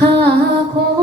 ข้าคง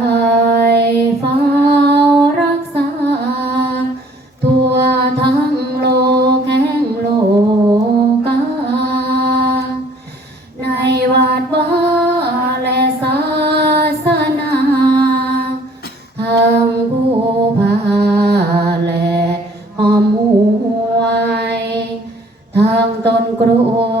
ว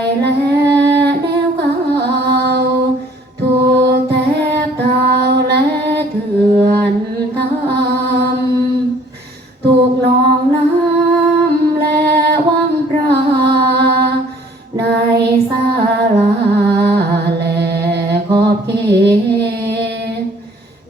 ยและแนวเก่าถูกแทบเท้าและเถื่อนทำถูกนองน้ำและวังปราในศาลาและขอบเขต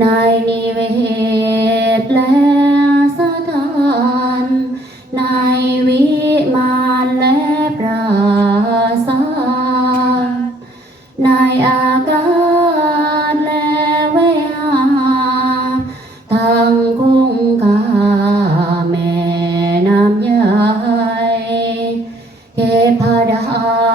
ในนิเวศ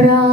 pra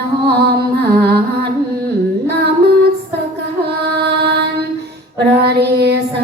น้อมหันนามัสการประเดศ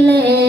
Chile es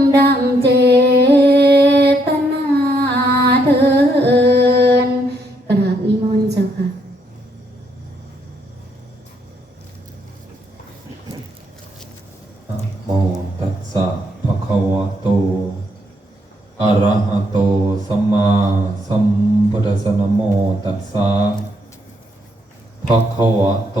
ะคะวะโต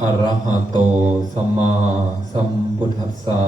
อะระหะโต สัมมาสัมพุทธัสสะ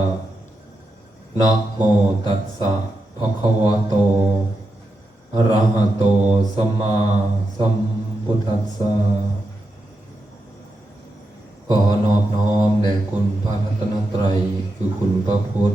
นะโมตัสสะภะคะวะโต อะระหะโต สัมมาสัมพุทธัสสะ ขอนอบน้อมแด่คุณพระรัตนตรัย คือคุณพระพุทธ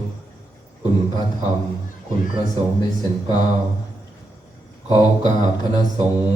คุณพระธรรม คุณพระสงฆ์ในเสียนเป้าขอโอกราบคณะสงฆ์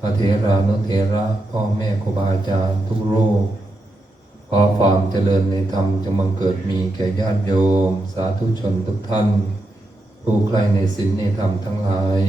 พระเถรานุเถระพ่อแม่ครูบาอาจารย์ทุกรูปขอความเจริญในธรรมจงบังเกิดมีแก่ญาติโยม สาธุชนทุกท่าน ผู้ใครในศีลในธรรมทั้งหลาย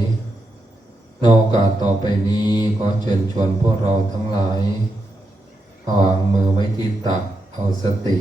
นโอกาสต่อไปนี้ขอเชิญชวนพวกเราทั้งหลายวางมือไว้ที่ตักเอาสติ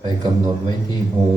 ไปกำหนดไว้ที่หู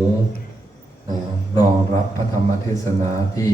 นะรองรับพระธรรมเทศนาที่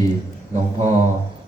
หลวงพ่อ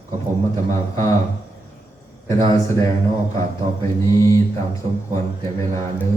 กับผมมัตมาภาพ จะได้แสดงนอกาสต่อไปนี้ตามสมควรแต่เวลาเด้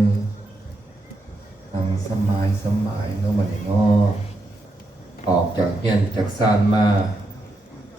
อนั่งสมายสมายนาะมันนาะออกจากเฮียนจากซานมา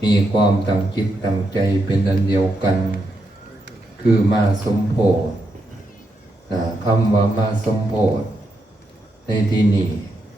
มีความตั้งจิตตั้งใจเป็นอันเดียวกัน คือมาสมโพธินะคำว่ามาสมโพธิในที่นี้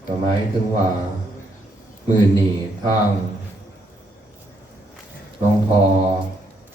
ก็หมายถึงว่า มือหนีทางหลวงพอ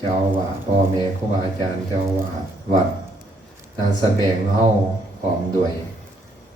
เจ้าว่าพ่อแม่ครูบาอาจารย์เจ้าว่าวัดนาสแบงเฮาพร้อมด้วย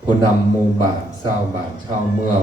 ผู้นำมูบานเศร้าบ้านชาเมือง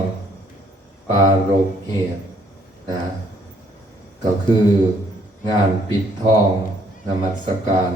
ปารบเหตุนะก็คืองานปิดทองนมัสการ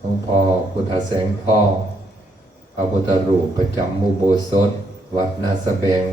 หลวงพ่อพุทธแสงทองพระพุทธรูปประจำมุโบสถ วัดนาสแบง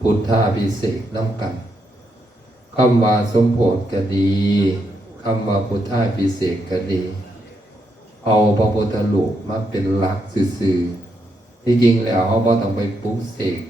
พุทธาพิเศษน้ำกันคำว่าสมโพธิก็ดี คำว่าพุทธาพิเศษก็ดี เอาพระพุทธรูปมาเป็นหลักสื่อที่จริงแล้วเขาบ่ต้องไปปลุกเสก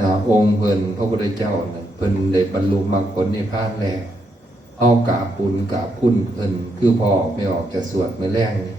นะองค์เพิ่นพระพุทธเจ้าเพิ่นได้บรรลุมรรคผลนิพานแล้วเอากาบปุญกาคุณเพิ่นคือพ่อไม่ออกจะสวดเมื่อแรกนี่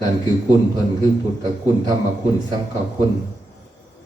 นั่นคือคุณเพิ่นคือพุทธคุณธรรมคุณสังฆคุณ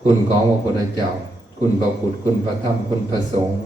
คุณของพระพุทธเจ้า คุณพระพุทธคุณพระธรรมคุณพระสงฆ์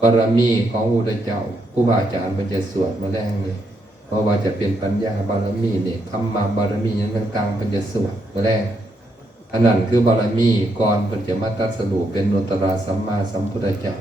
บารมีของพระพุทธเจ้าผู้บาอาจารย์มันจะสวดมื่อแรกเลยเพราะว่าจะเป็นปัญญาบารมีเนี่ยธรรมะบารมีอย่างต่างๆมันจะสวดมื่อแรกอันนั้นคือบารมีก่อนเพิ่นจะมาตัดสรุปเป็นโนตราสัมมาสัมพุทธเจ้า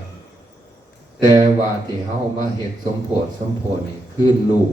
แต่ว่าที่เฮามาเฮ็ดสมโพธสมโพธนี่คือลูก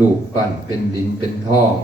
ลูกปั้นเป็นดินเป็นทอง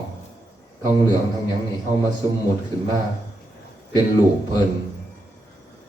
ทองเหลืองทองหยังนี่เฮามาสมมุติขึ้นมาเป็นลูกเพลิน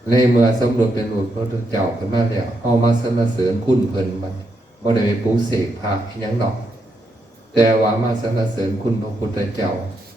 ในเมื่อสมมุติเป็นลูกพระเจ้าขึ้นมาแล้วเฮามาสรรเสริญคุณเพิ่นมันบ่ได้ไปปลุกเสกพระอิหยังดอก แต่ว่ามาสรรเสริญคุณพระพุทธเจ้า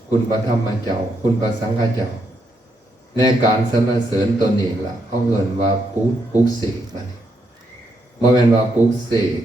คุณพระธรรมเจ้า คุณพระสังฆเจ้า ในการสรรเสริญตนเองล่ะเขาเอินว่าปุกปุกเสกมันมาเป็นว่าปุกเสก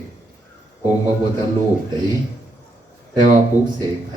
องค์พระพุทธรูปเด้แต่ว่าปุกเสกไผ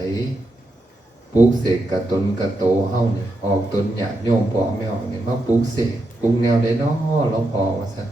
ปุกเสกกับตนกับโตเฮาเนี่ยออกตนหยาดโยมปอไม่ออกเนี่ยมาปุกเสก ปุกแนวใดน้อหลวงพ่อว่าซั่น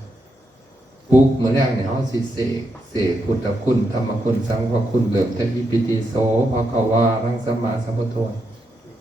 ปุกเมื่อแรกเนี่ยเฮาสิเสกเสกพุทธคุณธรรมคุณสังฆคุณเหลือมทอิปิติโสภะคะวารังสมาสัมพุทโธ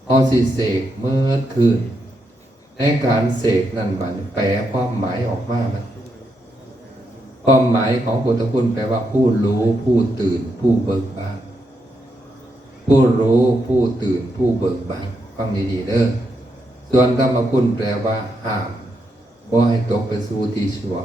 เฮาสิเสกเมื่อคืนในการเสกนั่นมันแปลความหมายออกมามันความหมายของพุทธคุณแปลว่าผู้รู้ผู้ตื่นผู้เบิกบานผู้รู้ผู้ตื่นผู้เบิกบานฟังดีๆเด้อส่วนธรรมคุณแปลว่าห้าม ว่าให้ตกไปสู่ที่ชั่ว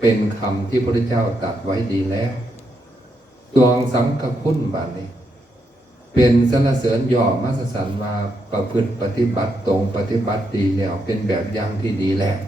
เป็นคำที่พระเจ้าตรัสไว้ดีแล้วดวงสังฆคุณบานนี้ เป็นสรรเสริญย่อมาสสันว่าประพฤติปฏิบัติตรงปฏิบัติดีแล้วเป็นแบบอย่างที่ดีแล้ว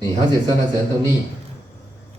นี่เขาเสียสรรเสริญตรงนี้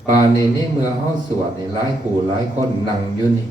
ป่าในนี้เมื่อเขาสวดนี่หลายผู้หลายคนนั่งอยู่นี่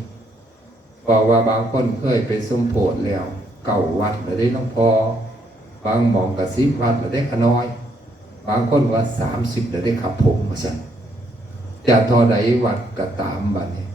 บอกว่าบางคนเคยไปสมโพธแล้ว เก่าวัดหรือได้น้องพอบางหมองกับสิบวัดหรือได้ขน้อย บางคนว่าสามสิบหรือได้ขับผมมาสั่นจะทอใดวัดก็ตามบัดนี้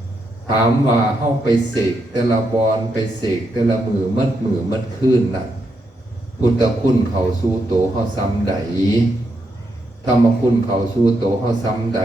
ถามว่าเฮาไปเสกแต่ละบอนไปเสกแต่ละมือมัดมือมัดคืนน่ะพุทธคุณเขาสู้โตเฮาซ้ำใดธรรมคุณเขาสู้โตเฮาซ้ำใด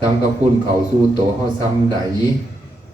สังฆคุณเขาสู้โตเฮาซ้ำใด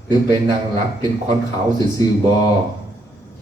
หรือไปนั่งรับเป็นคอนเขาวซื่อบอ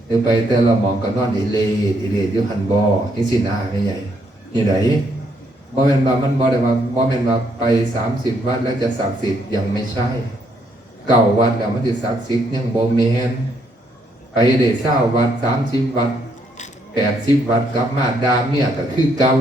หรือไปแต่ละหมองก็นอนเอเลเอเลอยู่หันบอนี่สินาไม่ใหญ่ นี่ไหนบ่แม่นว่ามันบ่ได้ว่าบ่แม่นว่าไป30วัดแล้วจะศักดิ์สิทธิ์ยังไม่ใช่ เก่าวัดแล้วมันสิศักดิ์สิทธิ์ยังบ่แม่นไปได้เช้าวัด30วัดแปดสิบวัดกลับมาดามเนี่ยก็คือเก่า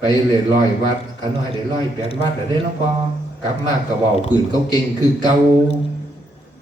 ไปเลยร้อยวัดขน้อยได้ร้อยแปดวัดได้แล้วพอกลับมาก็เว้าพื้นเขาเก่งคือเก่า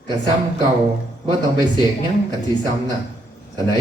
ก็ซ้ำเก่าว่าต้องไปเสกยังกันสิซ้ำน่ะสไหน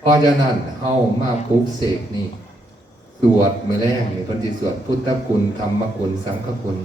เพราะฉะนั้นเฮามาปลุกเสกนี่สวดมือแรกนี่พิ่นสิสวดพุทธคุณธรรมคุณสังฆคุณ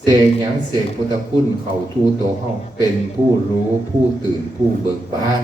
เสกหยังเสกพุทธคุณเขาสู่ตัวเฮาเป็นผู้รู้ผู้ตื่นผู้เบิกบาน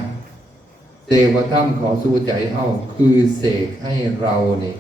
เสกว่าถ้ำขอสู้ใจเฮาคือเสกให้เรานี่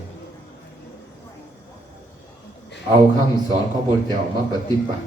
เอาคำสอนของพระเจ้ามาปฏิบัติ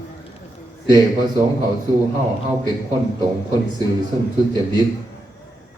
เสกประสงค์เขาสู้เฮาเฮาเป็นคนตรงคนสื่อซึ่งสุจริต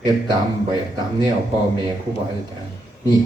เฮ็ดตามแบบตามแนวพ่อแม่ครูบาอาจารย์นี่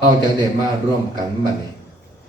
เอาจังได้มาร่วมกันบัดนี้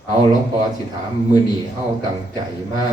เอาหลวงพ่อสิถามมื้อนี้เฮาตั้งใจมา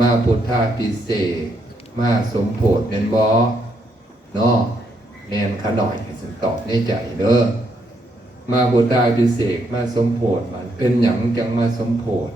มาพุทธาพิเศษกมาสมโพธิแม่นบ่เนาะแมนขาหน่อยสันตอบในใจเด้อมาบุตรพิเศษมาสมโพธิมัน เป็นหยังจังมาสมโพธิ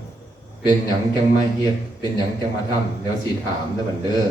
เป็นหยังจังมาเฮ็ดเป็นหยังจังมาทำเดี๋ยวสีถามเด้อบันเด้อ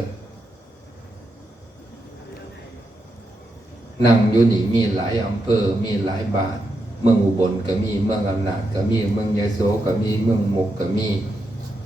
นั่งอยู่นี่มีหลายอำเภอมีหลายบ้านเมืองอุบลก็มีเมืองอำนาจก็มีเมืองยโสก็มีเมืองมุกก็มี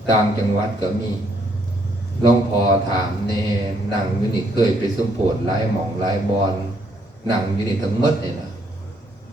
ต่างจังหวัดก็มีลองพอถามแน่หนังอยู่นี่เคยไปสมโพธิหลายหมองหลายบอลนั่งอยู่นี่ทั้งมดเนี่ยนะ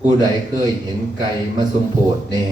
ผู้ใดเคยเห็นไก่มาสมโพธิแน่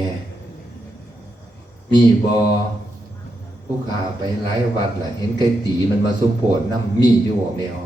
มีบอผู้ขาไปหลายวัดแหละเห็นไก่ตีมันมาสมโพธิน้ำมีอยู่บ่แมว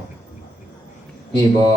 มีบอ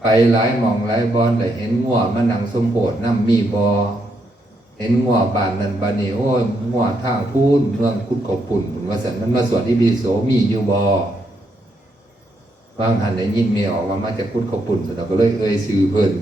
ไปหลายมองหลายบอลแหละเห็นงัวมานังสมโพธน้ำมีบอเห็นงัวบานนันบานนี้โอ้ยงัวทางพูนเมืองคุดกบปุ่นผมว่าสันมันมาสวดที่บีโสมีอยู่บอบางหันได้ยินไม่ออกว่ามาจากคุดกบปุ่นสุดก็เลยเอ่ยชื่อเพิ่น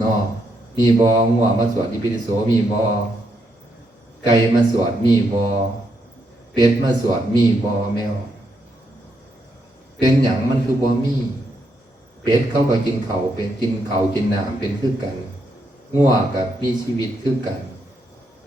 เนาะมีบองัวมาสวดที่บีโสมีบอไก่มาสวดมีบอเป็ดมาสวดมีบอแมวเป็นอย่างมันคือบอมี เป็ดเขาก็กินเขาเป็นกินเขากินน้ำเป็นคือกันงัวกับมีชีวิตคือกัน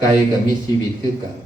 ไก่กับมีชีวิตคือกัน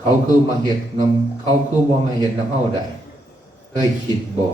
เขาคือมาเห็ดนำเขาคือบ่มาเห็ดน้ำเฮาได้เคยคิดบ่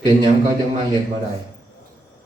เป็นยังก็จะมาเห็ดบ่ได้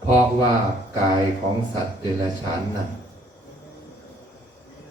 เพราะว่ากายของสัตว์เดรัจฉานนั้น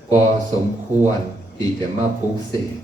พอสมควรที่จะมาปลุกเสก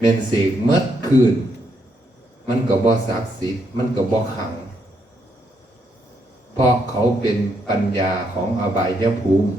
เมนเสกมื่อคืน มันก็บ่ศักดิ์สิทธิ์มันก็บ่ขัง เพราะเขาเป็นปัญญาของอบายยภูมิ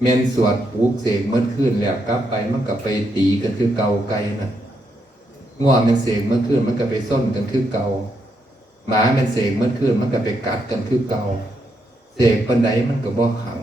เมนสวดปลูกเสกเมื่อคืนแล้วกลับไปมันก็ไปตีกันคือเกาไกลนะง่วงมันเสกเมื่อคืนมันก็ไปส้นกันคือเกาหมามันเสกเมื่อคืนมันก็ไปกัดกันคือเกาเสกปันไดมันก็บ่ขัง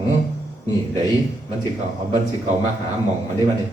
นี่ไดมันสิเขาเอาบันสิเขามาหาหมองมาได้บ้านี่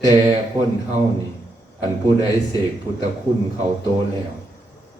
แต่คนเฮานี่ อันผู้ใดเสกพุทธคุณเขาโตแล้ว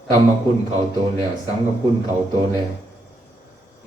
ธรรมคุณเขาโตแล้ว สังฆคุณเขาโตแล้ว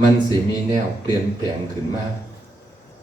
มันสิมีแนวเปลี่ยนแปลงขึ้นมา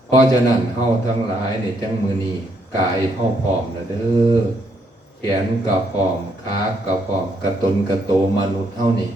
เพราะฉะนั้นเฮาทั้งหลายในจังมือนี้กายเฮาพร้อมแล้วเด้อแขนก็พร้อมขาก็พร้อมกระตนกระโตมนุษย์เฮานี่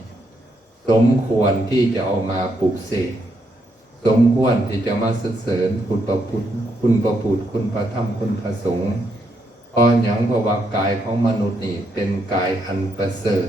สมควรที่จะเอามาปลุกเสกสมควรที่จะมาสรรเสริญคุณประพุทธคุณประพุทธคุณพระธรรมคุณพระสงฆ์ เพราะหยังเพราะว่ากายของมนุษย์นี่เป็นกายอันประเสริฐ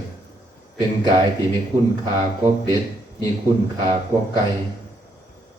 เป็นกายที่มีคุณค่ากว่าเป็ด มีคุณค่ากว่าไก่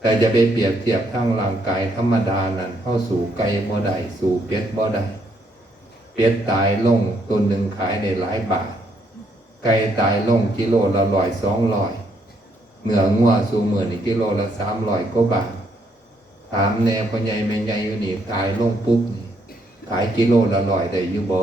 แต่จะไปเปรียบเทียบทั้งร่างกายธรรมดานั้นเข้าสู่ไก่บ่ได้สู่เป็ดบ่ได้เป็ดตายลงตัวหนึ่งขายในหลายบาท ไก่ตายลงกิโลละร้อยสองร้อยเนื้องัวสู่หมื่นกิโลละสามร้อยกว่าบาทถามแนวพ่อใหญ่แม่ใหญ่อยู่นี่ตายลงปุ๊บนี่ ขายกิโลละร้อยได้อยู่บ่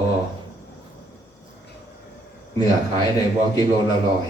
เนื้อขายได้บ่กิโลละร้อย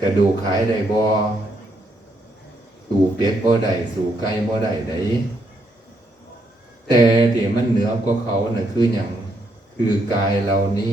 กระดูกขายได้บ่สู่เป็ดบ่ได้สู่ไก่บ่ได้ไดแต่ที่มันเหนือกว่าเขาน่ะคืออย่างคือกายเรานี้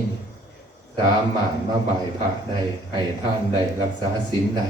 สามารถมาบ่ายพระใดให้ท่านใดรักษาศีลใด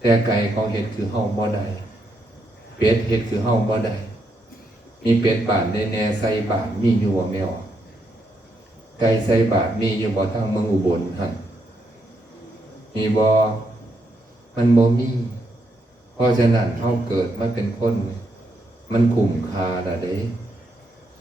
แต่ไก่เขาเห็ดคือเฮาบ่ได้เป็ดเห็ดคือเฮาบ่ได้ มีเป็ดบาทได้แน่ใส่บาทมีอยู่บ่แมวไก่ใส่บาทมีอยู่บ่ทางเมืองอุบลหั่นมีบ่มันบ่มีเพราะฉะนั้นเฮาเกิดมาเป็นคน มันคุ้มค่าละเด้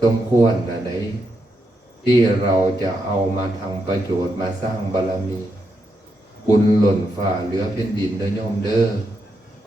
สมควรละเด้ที่เราจะเอามาทำประโยชน์มาสร้างบารมีบุญหล่นฝ่าเหลือเพียนดินเด้อโยมเด้อ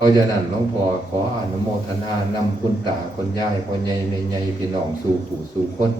ราะฉะนั้นหลวงพ่อขออนุโมทนานำคุณตาคนยายพ่อใหญ่แม่ใหญ่พี่น้องสู่ผู้สู่คน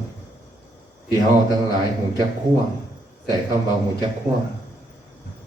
ที่เฮาทั้งหลายหูจักข่วงใส่เข้ามาหูจักข่วง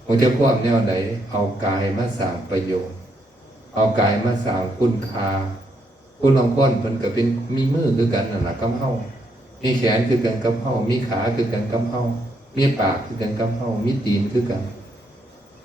หูจักข่วงแนวไหนเอากายมาสร้างประโยชน์ เอากายมาสร้างคุณค่าคุณลองค้นเพิ่นก็เป็นมีมือคือกันนั่นล่ะกับเฮามีแขนคือกันกับเฮามีขาคือกันกับเฮามีปากคือกันกับเฮามีตีนคือกัน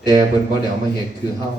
แต่เพิ่นบ่ได้เอามาเฮ็ดคือเฮา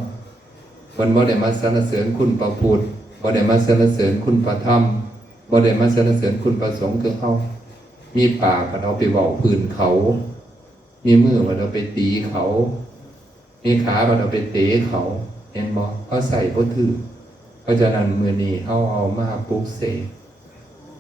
คนบ่ได้มาสรรเสริญคุณพระพุทธบ่ได้มาสรรเสริญคุณพระธรรมบ่ได้มาสรรเสริญคุณพระสงฆ์คือเฮามีปากมันเอาไปเว้าพื้นเขา มีมือมันเอาไปตีเขา มีขามันเอาไปเตะเขา เห็นบ่เขาใส่บ่ถือเพราะฉะนั้นมือนี้เขาเอามาปลุกเสก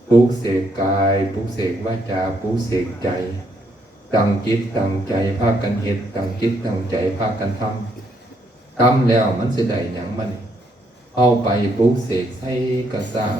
ปลุกเสกกายปลุกเสกวาจาปลุกเสกใจตั้งจิตตั้งใจพากันเฮ็ดตั้งจิตตั้งใจพากันทำ ทำแล้วมันสิได้หยังมันเอาไปปลุกเสกใส่กระสาง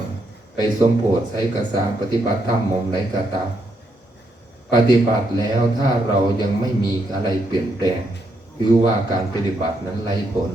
ไปสมโพธิใส่กระสางปฏิบัติธรรมมมไหนก็ตามปฏิบัติแล้วถ้าเรายังไม่มีอะไรเปลี่ยนแปลงคือว่าการปฏิบัตินั้นไร้ผล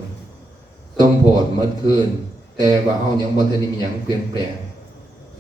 สมโพธเมื่อคืนแต่ว่าเฮายังบ่ทันมีหยังเปลี่ยนแปลง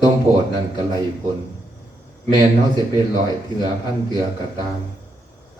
สมโพธนั่นก็ไล่ผลแม่นเฮาสิเป็นรอยเถื่อพันเถื่อก็ตาม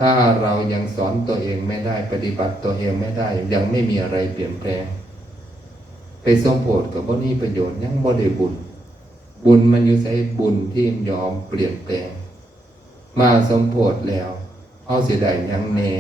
ถ้าเรายังสอนตัวเองไม่ได้ปฏิบัติตัวเองไม่ได้ ยังไม่มีอะไรเปลี่ยนแปลง ไปสมโพธก็บ่มีประโยชน์ยังบ่ได้บุญ บุญมันอยู่ใส่บุญที่ยอมเปลี่ยนแปลง มาสมโพธแล้วเฮาเสิได้หยังแน่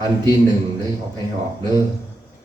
อันที่หนึ่งเลยออกให้ออกเด้อ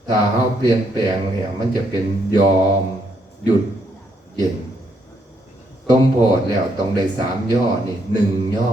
ถ้าเฮาเปลี่ยนแปลงเนี่ยมันจะเป็นยอมหยุดเย็นต้มโพดแล้วต้องได้สามย่อนี่หนึ่งย่อ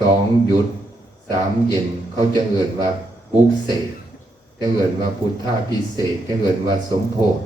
สองหยุดสามเย็นเขาจะเอ่นว่าปุกเสกจะเอ่นว่าพุทธาพิเศษจะเอ่นว่าสมโพธ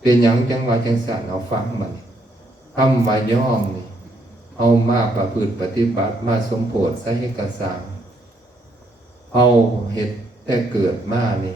เป็นหยังจังว่าจังสันเอาฟังมันคำว่าย่อมนี่เอามาประพฤติปฏิบัติมาสมโพธใส่ให้กระสางเอาเห็ดแต่เกิดมานี่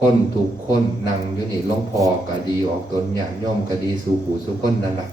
คนถูกคนนั่งอยู่นี่ลวงพอก็ดีออกตนญาติโย่อมก็ดีสู่ผู้สู่คนนั่นแหละ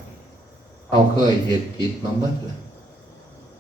เอาเคยเห็ดผิดมาเมื่อละ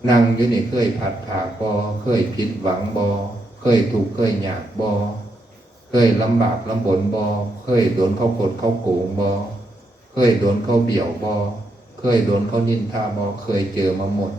นั่งอยู่นี่เคยผัดผากบอเคยผิดหวังบอเคยถูกเคยยากบอเคยลำบากลำบนบอเคยโดนเขากดเขาโกงบอเคยโดนเขาเบี่ยวบอเคยโดนเขานินทาบอเคยเจอมาหมด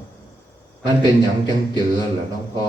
มันเป็นอย่างจังเจอเหรอน้องพอ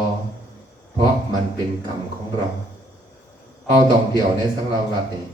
เพราะมันเป็นกรรมของเราเอาตองเที่ยวในสังเราวัดนี่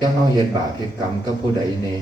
จะเฮาเฮ็ดบาปเฮ็ดกรรมกับผู้ใดแน่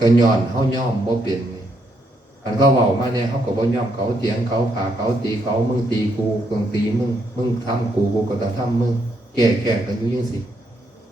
ก็ย้อนเฮาย่อมบ่เป็นันเขาเว้ามาเนี่ยเฮาก็บ่ยอมเขาเถียงเขาขาเขาตีเขามึงตีกูกูต้องตีมึงมึงทำกูกูก็ต้องทำมึงแก้แค้นกันยู่งซี่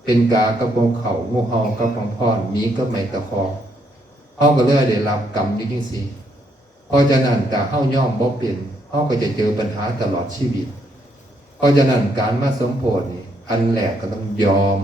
เป็นกากับบ่เขางูเฮากับบ่พรหมีกับไม้ตะคอเฮาก็เลยได้รับกรรมยู่งซี่เพราะฉะนั้นถ้าเฮาย่อมบ่เป็นเฮาก็จะเจอปัญหาตลอดชีวิต เพราะฉะนั้นการมาสมโพธิอันแรกก็ต้องยอม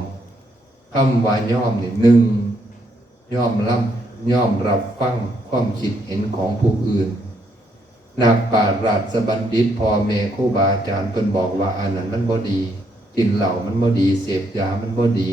คำว่ายอมนี่หนึ่งย่อมรับ ย่อมรับฟังความคิดเห็นของผู้อื่น นักปราชญ์ราชบัณฑิตพ่อแม่ครูบาอาจารย์เพิ่นบอกว่าอันนั้นมันบ่ดี กินเหล้ามันบ่ดี เสพยามันบ่ดี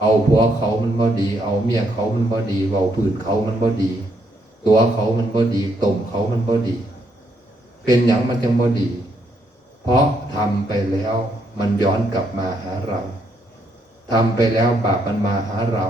เอาผัวเขามันบ่ดี เอาเมียเขามันบ่ดีเว้าพื้นเขามันบ่ดี ตัวเขามันบ่ดีต้มเขามันบ่ดี เป็นหยังมันจังบ่ดี เพราะทำไปแล้วมันย้อนกลับมาหาเราทำไปแล้วบาปมันมาหาเรา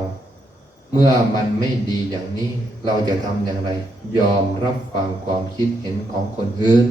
เมื่อมันไม่ดีอย่างนี้เราจะทำอย่างไร ยอมรับฟังความคิดเห็นของคนอื่น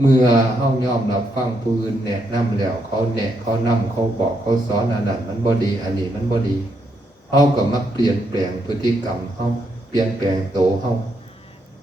เมื่อเฮายอมรับฟังผู้อื่นแนะนำแล้วเขาแนะเขานำเขาบอกเขาสอนอันนั้นมันบ่ดีอันนี้มันบ่ดีเฮาก็มาเปลี่ยนแปลงพฤติกรรมเฮาเปลี่ยนแปลงโตเฮา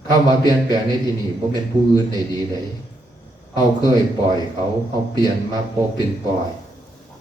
เข้ามาเปลี่ยนแปลงในที่นี้บ่เป็นผู้อื่นได้ดีได้เขาเคยปล่อยเขาเขาเปลี่ยนมาโปเป็นปล่อย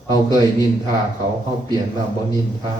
เขาเคยนินทาเขาเขาเปลี่ยนมาบ่นินทา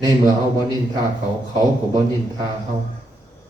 ในเมื่อเฮาบ่นินทาเขา เขาก็บ่นินทาเฮา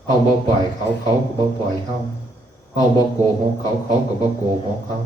เฮาบ่ปล่อยเขาเขาก็บ่ปล่อยเฮาเฮาบ่โกหกเขาเขาก็บ่โกหกเฮา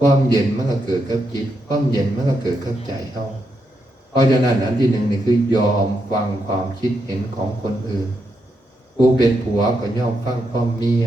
ความเย็นมันก็เกิดกับจิต ความเย็นมันก็เกิดกับใจเฮาเพราะฉะนั้นอันที่หนึ่งนี่คือยอมฟังความคิดเห็นของคนอื่น ผู้เป็นผัวก็ย่อมฟังความเมีย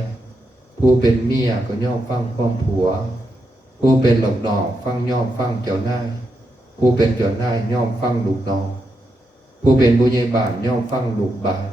ผู้เป็นเมียก็ย่อมฟังความผัว ผู้เป็นหลอกนอกฟังย่อมฟังเจ้านายผู้เป็นเจ้านายย่อมฟังลูกน้อง ผู้เป็นผู้ใหญ่บ้านย่อมฟังลูกบ้าน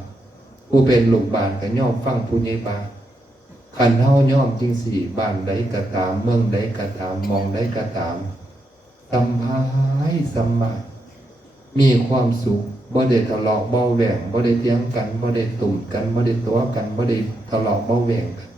ผู้เป็นลูกบ้านก็ย่อมฟังผู้ใหญ่บ้านขันเฮาย่อมจริงสี่บ้านใดก็ตาม เมืองใดก็ตามมองใดก็ตามสัมภายสัมมามีความสุขบ่ได้ทะเลาะเบาแหวงบ่ได้เถียงกันบ่ได้ตุ่มกันบ่ได้ตัวกันบ่ได้ทะเลาะเบาแหวงกัน